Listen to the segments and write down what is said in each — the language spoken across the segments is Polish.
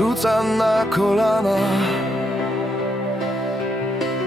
rzuca na kolana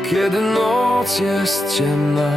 Kiedy noc jest ciemna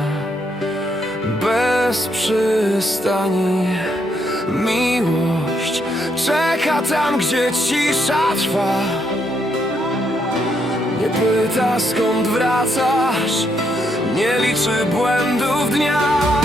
Bez przystani Miłość czeka tam, gdzie cisza trwa. Nie pyta skąd wracasz Nie liczy błędów dnia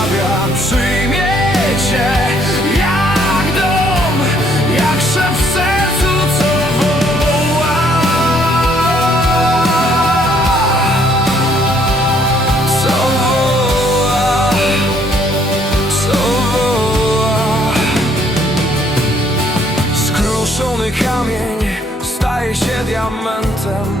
kamień staje się diamentem.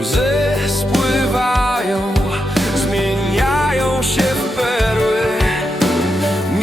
Łzy spływają, zmieniają się w perły.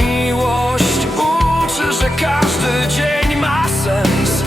Miłość uczy, że każdy dzień ma sens.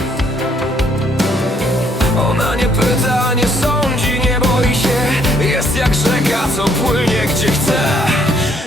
Ona nie pyta, nie sądzi, nie boi się. Jest jak rzeka, co płynie gdzie chce.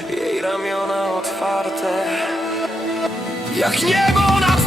Jej ramiona otwarte Jak niebo na